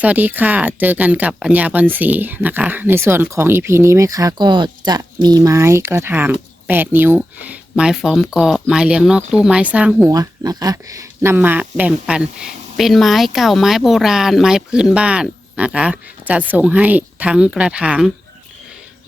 สวัสดีค่ะ เจอกันกับปัญญาบอลสีนะคะ ในส่วนของ EP นี้แม่ค้าก็จะมีไม้กระถาง 8 นิ้ว ไม้ฟอมเกาะไม้เลี้ยงนอกตู้ไม้สร้างหัวนะคะนำมาแบ่งปัน เป็นไม้เก่าไม้โบราณ ไม้พื้นบ้านนะคะ จัดส่งให้ทั้งกระถาง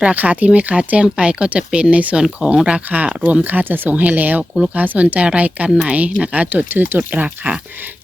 ราคาที่แม่ค้าแจ้งไปก็จะเป็นในส่วนของราคารวมค่าจะส่งให้แล้ว คุณลูกค้าสนใจรายการไหนนะคะ จดชื่อจดราคา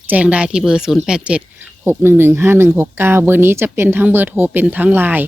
แจ้งได้ที่เบอร์ 0 8 7 6 1 1 5 1 6 9 เบอร์นี้จะเป็นทั้งเบอร์โทรเป็นทั้งไลน์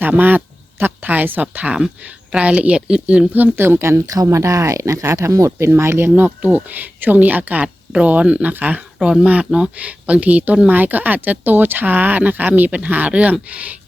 สามารถทักทายสอบถามรายละเอียดอื่นๆ เพิ่มเติมกันเข้ามาได้นะคะ ทั้งหมดเป็นไม้เลี้ยงนอกตู้ ช่วงนี้อากาศร้อนนะคะ ร้อนมากเนาะบางทีต้นไม้ก็อาจจะโตช้านะคะ มีปัญหาเรื่อง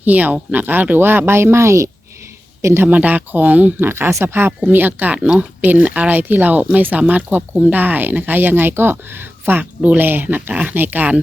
เหี่ยวนะคะ หรือว่าใบไหม้ เป็นธรรมดาของนะคะสภาพภูมิอากาศเนาะเป็นอะไรที่เราไม่สามารถควบคุมได้นะคะยังไงก็ฝากดูแลนะคะในการ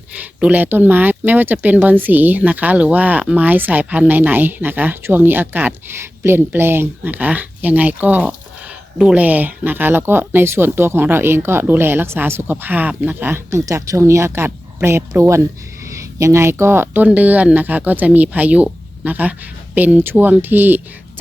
ดูแลต้นไม้ ไม่ว่าจะเป็นบอนสีนะคะ หรือว่าไม้สายพันธุ์ไหนๆนะคะ ช่วงนี้อากาศเปลี่ยนแปลงนะคะยังไงก็ดูแลนะคะ แล้วก็ในส่วนตัวของเราเองก็ดูแลรักษาสุขภาพนะคะเนื่องจากช่วงนี้อากาศแปรปรวนยังไงก็ต้นเดือนนะคะ ก็จะมีพายุ นะคะ เป็นช่วงที่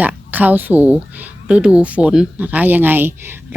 จะเข้าสู่ฤดูฝนนะคะยังไง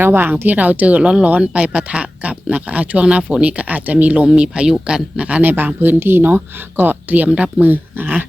ระหว่างที่เราเจอร้อนๆไปปะทะกับนะคะช่วงหน้าฝนนี้ก็อาจจะมีลมมีพายุกันนะคะ ในบางพื้นที่เนาะก็เตรียมรับมือนะคะ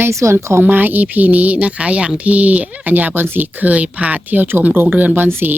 ในส่วนของไม้ EP นี้นะคะ อย่างที่อัญญาบอลสีเคยพาเที่ยวชมโรงเรือนบอลสี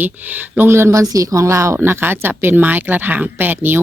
โรงเรือนบอลสีของเรานะคะ จะเป็นไม้กระถาง 8 นิ้ว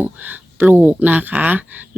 ปลูกนะคะ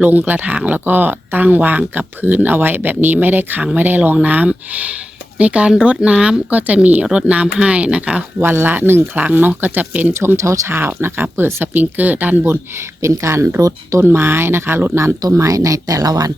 ลงกระถางแล้วก็ตั้งวางกับพื้นเอาไว้แบบนี้ไม่ได้ขังไม่ได้รองน้ำในการรดน้ำก็จะมีรดน้ำให้นะคะ วันละหนึ่งครั้งเนาะก็จะเป็นช่วงเช้าๆนะคะ เปิดสปริงเกอร์ด้านบน เป็นการรดต้นไม้นะคะรดน้ำต้นไม้ในแต่ละวัน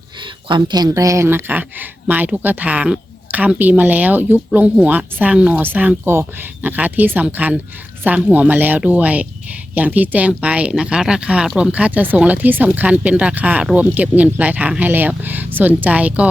ความแข็งแรงนะคะ ไม้ทุกกระถางข้ามปีมาแล้วยุบลงหัวสร้างหนอสร้างกอนะคะ ที่สำคัญ สร้างหัวมาแล้วด้วย อย่างที่แจ้งไปนะคะ ราคารวมค่าจะส่งและที่สำคัญเป็นราคารวมเก็บเงินปลายทางให้แล้ว สนใจก็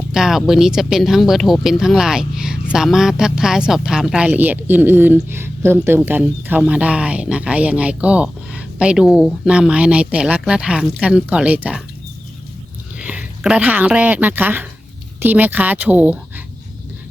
0876115169 เบอร์นี้จะเป็นทั้งเบอร์โทรเป็นทั้งไลน์สามารถทักทายสอบถามรายละเอียดอื่น ๆ เพิ่มเติมกันเข้ามาได้นะคะยังไงก็ไปดูหน้าไม้ในแต่ละกระถางกันก่อนเลยจ้ะกระถางแรกนะคะ ที่แม่ค้าโชว์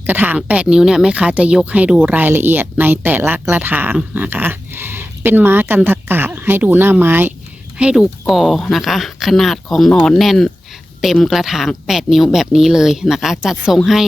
กระถาง 8 นิ้วเนี่ยแม่ค้าจะยกให้ดูรายละเอียดในแต่ละกระถางนะคะ เป็นม้ากันทกะให้ดูหน้าไม้ ให้ดูกอนะคะ ขนาดของหนอนแน่นเต็มกระถาง 8 นิ้วแบบนี้เลยนะคะ จัดส่งให้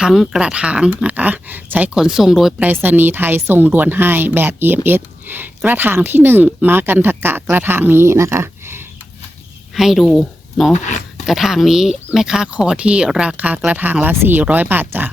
ทั้งกระถางนะคะ ใช้ขนส่งโดยไปรษณีย์ไทยส่งด่วนให้แบบ EMS กระถางที่ 1 ม้ากันทกะกระถางนี้นะคะ ให้ดูเนาะ กระถางนี้แม่ค้าขอที่ราคากระถางละ 400 บาทจ้ะ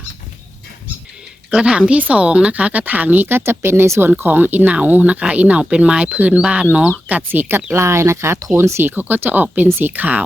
กระถางที่สองนะคะ กระถางนี้ก็จะเป็นในส่วนของอิเหนานะคะ อิเหนาเป็นไม้พื้นบ้านเนาะกัดสีกัดลายนะคะ โทนสีเขาก็จะออกเป็นสีขาว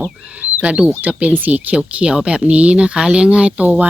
กระดูกจะเป็นสีเขียวๆแบบนี้นะคะ เลี้ยงง่ายโตวไว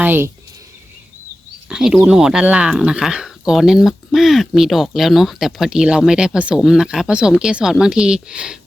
ให้ดูหน่อด้านล่างนะคะ กอแน่นมาก ๆ มีดอกแล้วเนาะแต่พอดีเราไม่ได้ผสมนะคะ ผสมเกสรบางที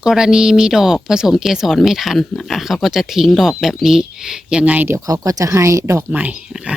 กรณีมีดอกผสมเกสรไม่ทันนะคะเขาก็จะทิ้งดอกแบบนี้ยังไง เดี๋ยวเขาก็จะให้ดอกใหม่นะคะ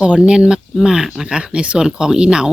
กอแน่นมาก ๆนะคะ ในส่วนของอีเหนา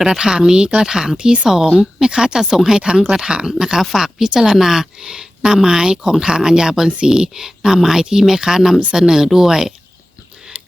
กระถางนี้กระถางที่สองแม่ค้าจะส่งให้ทั้งกระถางนะคะ ฝากพิจารณาหน้าไม้ของทางอัญญาบอนสีหน้าไม้ที่แม่ค้านำเสนอด้วย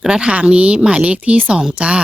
กระถางนี้หมายเลขที่สองจ้า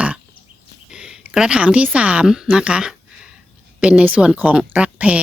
กระถางที่สามนะคะ เป็นในส่วนของรักแท้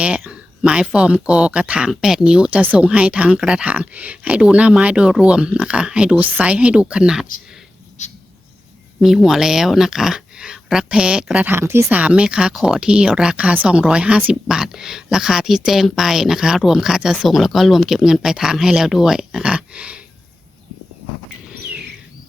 ไม้ฟอร์มกอกระถาง 8 นิ้วจะส่งให้ทั้งกระถาง ให้ดูหน้าไม้โดยรวมนะคะ ให้ดูไซส์ให้ดูขนาด มีหัวแล้วนะคะ รักแท้กระถางที่ 3 แม่ค้าขอที่ราคา 250 บาท ราคาที่แจ้งไปนะคะ รวมค่าจะส่งแล้วก็รวมเก็บเงินไปทางให้แล้วด้วยนะคะ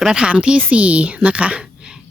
กระถางที่ 4 นะคะ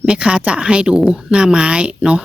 แม่ค้าจะให้ดูหน้าไม้เนาะ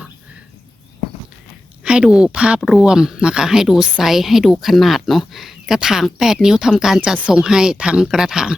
ให้ดูภาพรวมนะคะ ให้ดูไซส์ให้ดูขนาดเนาะกระถาง 8 นิ้วทำการจัดส่งให้ทั้งกระถาง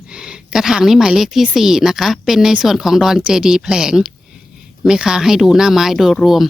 กระถางนี้หมายเลขที่ 4 นะคะ เป็นในส่วนของดอนเจดีแผลงแม่ค้าให้ดูหน้าไม้โดยรวม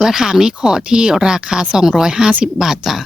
กระถางนี้ขอที่ราคา 250 บาทจ้ะ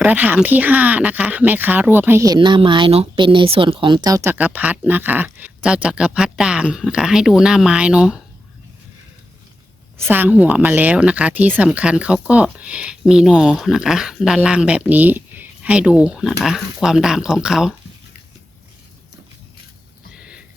กระถางที่ห้านะคะ แม่ค้ารวบให้เห็นหน้าไม้เนาะเป็นในส่วนของเจ้าจักรพรรดินะคะเจ้าจักรพรรดิด่างนะคะ ให้ดูหน้าไม้เนาะสร้างหัวมาแล้วนะคะ ที่สำคัญเขาก็มีหนอนะคะ ด้านล่างแบบนี้ให้ดูนะคะ ความด่างของเขา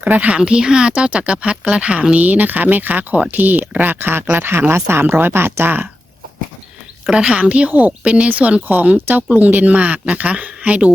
กระถางที่ห้าเจ้าจักรพรรดิกระถางนี้นะคะแม่ค้าขอที่ราคากระถางละสามร้อยบาทจ้ากระถางที่หกเป็นในส่วนของเจ้ากรุงเดนมาร์กนะคะ ให้ดู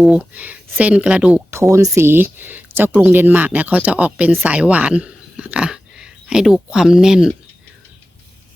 เส้นกระดูกโทนสี เจ้ากรุงเดนมาร์กเนี่ยเขาจะออกเป็นสายหวานนะคะ ให้ดูความแน่น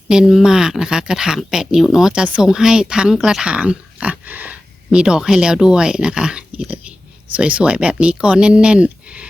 แน่นมากนะคะ กระถางแปดนิ้วเนาะจะทรงให้ทั้งกระถางค่ะมีดอกให้แล้วด้วยนะคะนี่เลยสวยๆแบบนี้ก็แน่น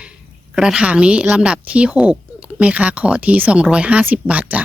ๆ กระถางนี้ลำดับที่หกแม่ค้าขอที่สองร้อยห้าสิบบาทจ้ะ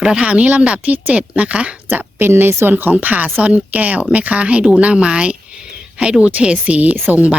กระถางนี้ลำดับที่เจ็ดนะคะ จะเป็นในส่วนของผ่าซ่อนแก้วแม่ค้าให้ดูหน้าไม้ ให้ดูเฉดสีทรงใบ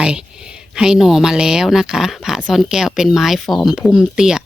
ให้หน่อมาแล้วนะคะผ่าซ่อนแก้วเป็นไม้ฟอร์มพุ่มเตี้ย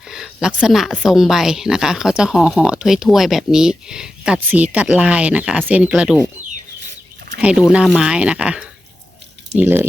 ลักษณะทรงใบนะคะ เขาจะห่อห่อถ้วยๆ แบบนี้ กัดสีกัดลายนะคะ เส้นกระดูก ให้ดูหน้าไม้นะคะ นี่เลย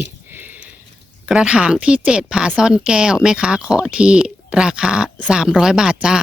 กระถางที่เจ็ดผ่าซ่อนแก้วแม่ค้าขอที่ราคาสามร้อยบาทจ้า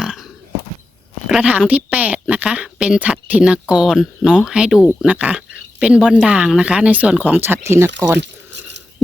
กระถางที่แปดนะคะ เป็นฉัดทินกรเนาะให้ดูนะคะ เป็นบอลด่างนะคะ ในส่วนของฉัดทินกร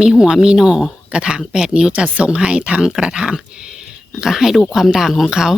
มีหัวมีหนอกระถางแปดนิ้วจัดส่งให้ทั้งกระถางนะคะ ให้ดูความด่างของเขา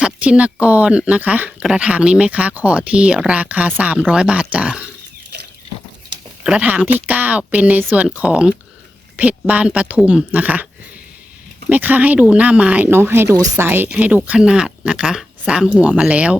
ฉัดทินกรนะคะ กระถางนี้แม่ค้าขอที่ราคาสามร้อยบาทจ้ะกระถางที่เก้าเป็นในส่วนของเพชรบ้านปทุมนะคะแม่ค้าให้ดูหน้าไม้เนาะให้ดูไซส์ให้ดูขนาดนะคะ สร้างหัวมาแล้ว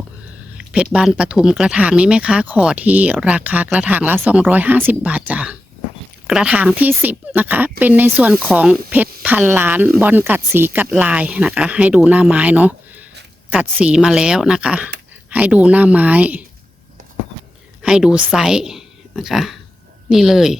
เพชรบ้านปทุมกระถางนี้แม่ค้าขอที่ราคากระถางละ250บาทจ้ะ กระถางที่ 10 นะคะ เป็นในส่วนของเพชรพันล้านบอลกัดสีกัดลายนะคะ ให้ดูหน้าไม้เนาะกัดสีมาแล้วนะคะ ให้ดูหน้าไม้ ให้ดูไซส์นะคะ นี่เลย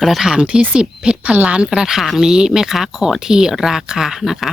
กระถางที่สิบเพชรพันล้านกระถางนี้แม่ค้าขอที่ราคานะคะ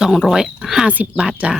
สองร้อยห้าสิบบาทจ้ะ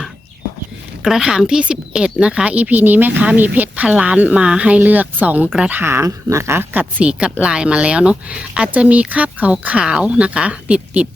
กระถางที่สิบเอ็ดนะคะ EP นี้แม่ค้ามีเพชรพันล้านมาให้เลือกสองกระถางนะคะ กัดสีกัดลายมาแล้วเนาะอาจจะมีคราบขาวๆนะคะ ติดติด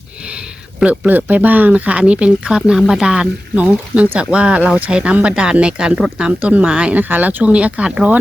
เปลือะเปลือไปบ้างนะคะ อันนี้เป็นคราบน้ำบาดาลเนาะเนื่องจากว่าเราใช้น้ำบาดาลในการรดน้ำต้นไม้นะคะ แล้วช่วงนี้อากาศร้อน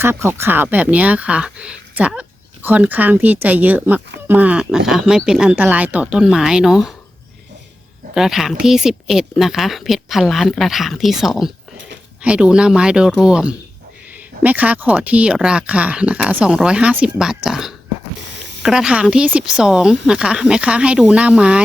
คราบขาวๆแบบนี้ค่ะ จะค่อนข้างที่จะเยอะมากๆนะคะ ไม่เป็นอันตรายต่อต้นไม้เนาะ กระถางที่สิบเอ็ดนะคะ เพชรพันล้านกระถางที่สองให้ดูหน้าไม้โดยรวม แม่ค้าขอที่ราคานะคะสองร้อยห้าสิบบาทจ้ะกระถางที่สิบสองนะคะ แม่ค้าให้ดูหน้าไม้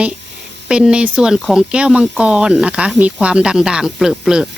เป็นในส่วนของแก้วมังกรนะคะ มีความด่างๆเปลือก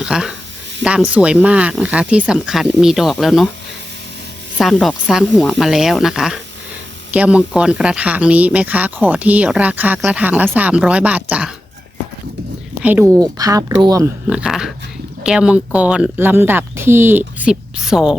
นะคะด่างสวยมากนะคะ ที่สำคัญมีดอกแล้วเนาะสร้างดอกสร้างหัวมาแล้วนะคะ ก้วมังกรกระถางนี้แม่ค้าขอที่ราคากระถางละสามร้อยบาทจ้ะ ให้ดูภาพรวมนะคะ แก้วมังกรลำดับที่สิบสอง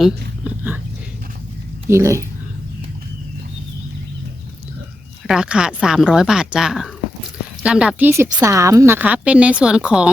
นี่เลย ราคาสามร้อยบาทจ้ะลำดับที่สิบสามนะคะ เป็นในส่วนของ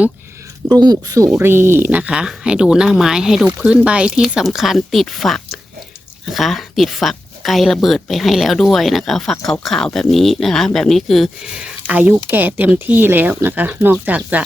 รุ่งสุรีนะคะ ให้ดูหน้าไม้ให้ดูพื้นใบที่สำคัญติดฝักนะคะ ติดฝัก ไกลระเบิดไปให้แล้วด้วยนะคะ ฝักขาวๆแบบนี้นะคะ แบบนี้คืออายุแก่เต็มที่แล้วนะคะ นอกจากจะ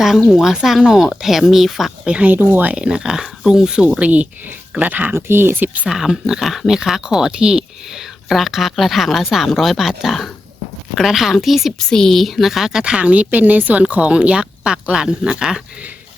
สร้างหัวสร้างหน่อแถมมีฝักไปให้ด้วยนะคะ รุงสุรีกระถางที่สิบสามนะคะแม่ค้าขอที่ราคากระถางละสามร้อยบาทจ้ะกระถางที่สิบสี่นะคะ กระถางนี้เป็นในส่วนของยักษ์ปักหลันนะคะ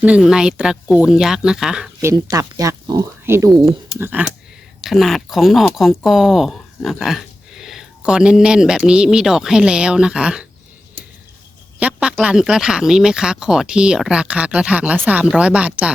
หนึ่งในตระกูลยักษ์นะคะ เป็นตับยักษ์เนาะให้ดูนะคะ ขนาดของหน่อของกอนะคะกอแน่น ๆ แบบนี้มีดอกให้แล้วนะคะ ยักษ์ปักลันกระถางนี้ไหมคะ ขอที่ราคากระถางละสามร้อยบาทจ้ะ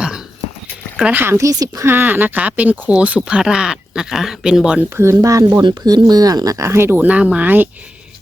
กระถางที่สิบห้านะคะ เป็นโคสุภราชนะคะ เป็นบอนพื้นบ้านบนพื้นเมืองนะคะ ให้ดูหน้าไม้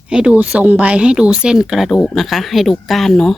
ให้ดูทรงใบให้ดูเส้นกระดูกนะคะ ให้ดูก้านเนาะ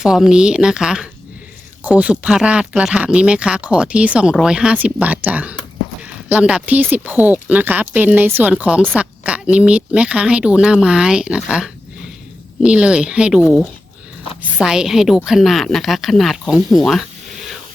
ฟอร์มนี้นะคะ โคสุภราชกระถางนี้แม่ค้าขอที่ 250 บาทจ้ะลำดับที่ 16 นะคะ เป็นในส่วนของสักกะนิมิตแม่ค้าให้ดูหน้าไม้นะคะ นี่เลยให้ดูไซส์ให้ดูขนาดนะคะ ขนาดของหัว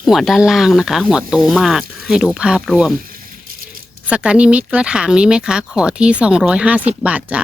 หัวด้านล่างนะคะ หัวโตมากให้ดูภาพรวมสักกะนิมิตกระถางนี้แม่ค้าขอที่ 250 บาทจ้ะ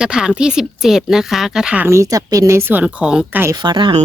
กระถางที่ 17 นะคะ กระถางนี้จะเป็นในส่วนของไก่ฝรั่ง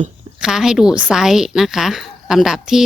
นะคะ ให้ดูไซส์นะคะลำดับที่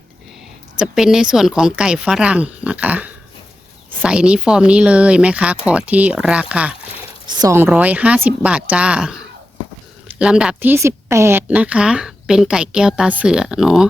17 จะเป็นในส่วนของไก่ฝรั่งนะคะใส่นี้ฟอร์มนี้เลยแม่ค้าขอที่ราคา 250 บาทจ้าลำดับที่ 18 นะคะ เป็นไก่แก้วตาเสือเนาะ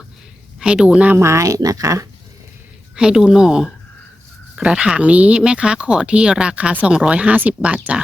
ให้ดูหน้าไม้นะคะ ให้ดูหน่อกระถางนี้แม่ค้าขอที่ราคา 250 บาทจ้ะ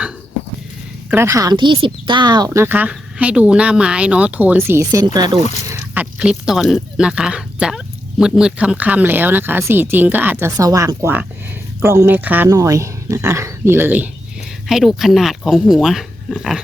กระถางที่ 19 นะคะ ให้ดูหน้าไม้เนาะโทนสีเส้นกระดูกอัดคลิปตอนนะคะ จะมืดมืดๆค่ำๆแล้วนะคะ สีจริงก็อาจจะสว่างกว่ากล้องแม่ค้าหน่อยนะคะ นี่เลย ให้ดูขนาดของหัวนะคะ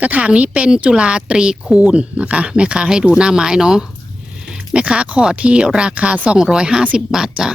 กระถางนี้เป็นจุฬาตรีคูณนะคะแม่ค้าให้ดูหน้าไม้เนาะแม่ค้าขอที่ราคา 250 บาทจ้ะ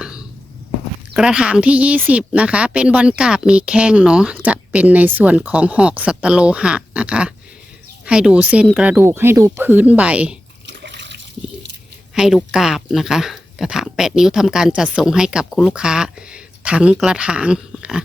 กระถางที่ 20 นะคะ เป็นบอลกาบมีแข้งเนาะจะเป็นในส่วนของหอกสัตโลหะนะคะ ให้ดูเส้นกระดูกให้ดูพื้นใบ ให้ดูกราบนะคะ กระถาง8นิ้วทำการจัดส่งให้กับคุณลูกค้าทั้งกระถางนะคะ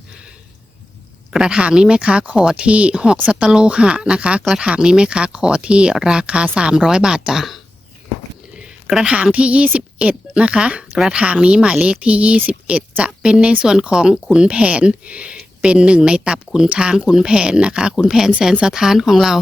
กระถางนี้แม่ค้าขอที่หอกสตโลหะนะคะ กระถางนี้แม่ค้าขอที่ราคา300บาทจ้ะกระถางที่ 21 นะคะ กระถางนี้หมายเลขที่ 21 จะเป็นในส่วนของขุนแผน เป็นหนึ่งในตับขุนช้างขุนแผนนะคะ ขุนแผนแสนสถานของเรา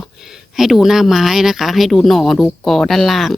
ให้ดูหน้าไม้นะคะ ให้ดูหน่อดูกอด้านล่าง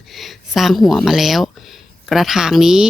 สร้างหัวมาแล้ว กระถางนี้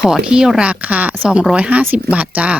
ขอที่ราคา 250 บาทจ้า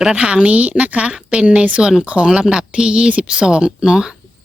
กระถางนี้นะคะเป็นในส่วนของลำดับที่ 22 เนาะ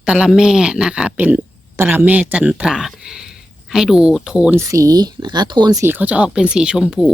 ตะละแม่นะคะ เป็นตะละแม่จันทรา ให้ดูโทนสีนะคะ โทนสีเขาจะออกเป็นสีชมพู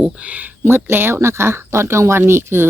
มืดแล้วนะคะ ตอนกลางวันนี่คือ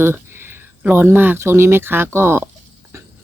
ร้อนมากช่วงนี้แม่ค้าก็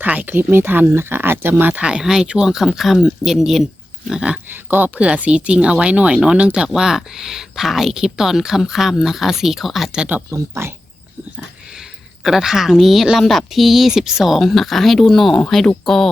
ถ่ายคลิปไม่ทันนะคะ อาจจะมาถ่ายให้ช่วงค่ำๆเย็นๆนะคะ ก็เผื่อสีจริงเอาไว้หน่อยเนาะเนื่องจากว่าถ่ายคลิปตอนค่ำๆนะคะ สีเขาอาจจะดรอปลงไปนะคะกระถางนี้ลำดับที่22นะคะ ให้ดูหน่อให้ดูกอ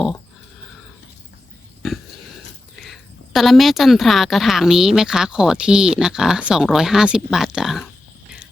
ตะละแม่จันทรากระถางนี้แม่ค้าขอที่นะคะ250บบาทจ้ะ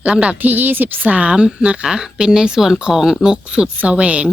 ลำดับที่23นะคะ เป็นในส่วนของนกสุดแสวง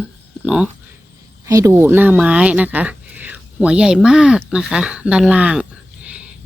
เนาะ ให้ดูหน้าไม้นะคะ หัวใหญ่มากนะคะ ด้านล่าง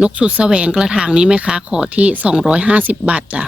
นกสุดแสวงกระถางนี้แม่ค้าขอที่250บบาทจ้ะ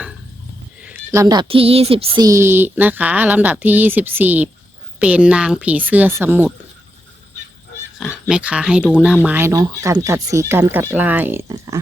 ลำดับที่24นะคะลำดับที่24เป็นนางผีเสื้อสมุทรค่ะแม่ค้าให้ดูหน้าไม้เนาะการกัดสีการกัดลายนะคะ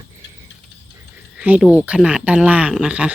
ให้ดูขนาดด้านล่างนะคะ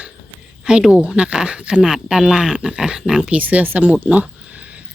ให้ดูนะคะ ขนาดด้านล่างนะคะ นางผีเสื้อสมุทรเนาะ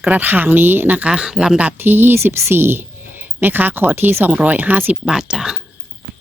กระถางนี้นะคะลำดับที่ 24แม่ค้าขอที่ 250 บาทจ้ะ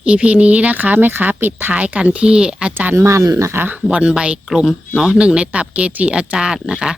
อีพีนี้นะคะแม่ค้าปิดท้ายกันที่อาจารย์มั่นนะคะ บอลใบกลมเนาะหนึ่งในตับเกจิอาจารย์นะคะ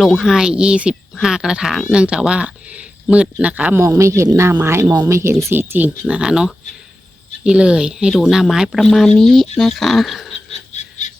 ลงให้ยี่สิบห้ากระถาง เนื่องจากว่ามืดนะคะ มองไม่เห็นหน้าไม้มองไม่เห็นสีจริงนะคะเนาะนี่เลยให้ดูหน้าไม้ประมาณนี้นะคะ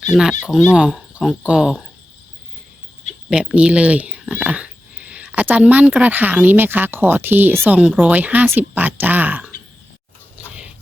ขนาดของหน่อของกอแบบนี้เลยนะคะ จารย์มั่นกระถางนี้แม่ค้าขอที่สองร้อยห้าสิบบาทจ้า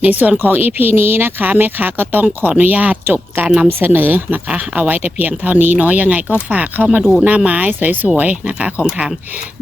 ในส่วนของ EP นี้นะคะแม่ค้าก็ต้องขออนุญาตจบการนำเสนอนะคะ เอาไว้แต่เพียงเท่านี้เนาะยังไงก็ฝากเข้ามาดูหน้าไม้สวยๆนะคะ ของทาง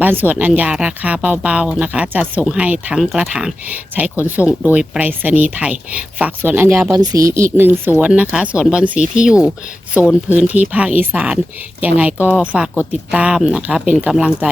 บ้านสวนอัญญาราคาเบาๆนะคะ จัดส่งให้ทั้งกระถางใช้ขนส่งโดยไปรษณีย์ไทย ฝากสวนอัญญาบอนสีอีกหนึ่งสวนนะคะสวนบอนสีที่อยู่โซนพื้นที่ภาคอีสาน ยังไงก็ฝากกดติดตามนะคะ เป็นกำลังใจ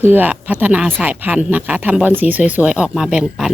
พื่อพัฒนาสายพันธุ์นะคะทำบอนสีสวยๆ ออกมาแบ่งปัน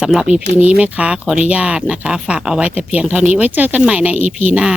สำหรับ EP นี้แม่ค้าขออนุญาตนะคะ ฝากเอาไว้แต่เพียงเท่านี้ไว้เจอกันใหม่ใน EP หน้า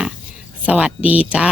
สวัสดีจ้า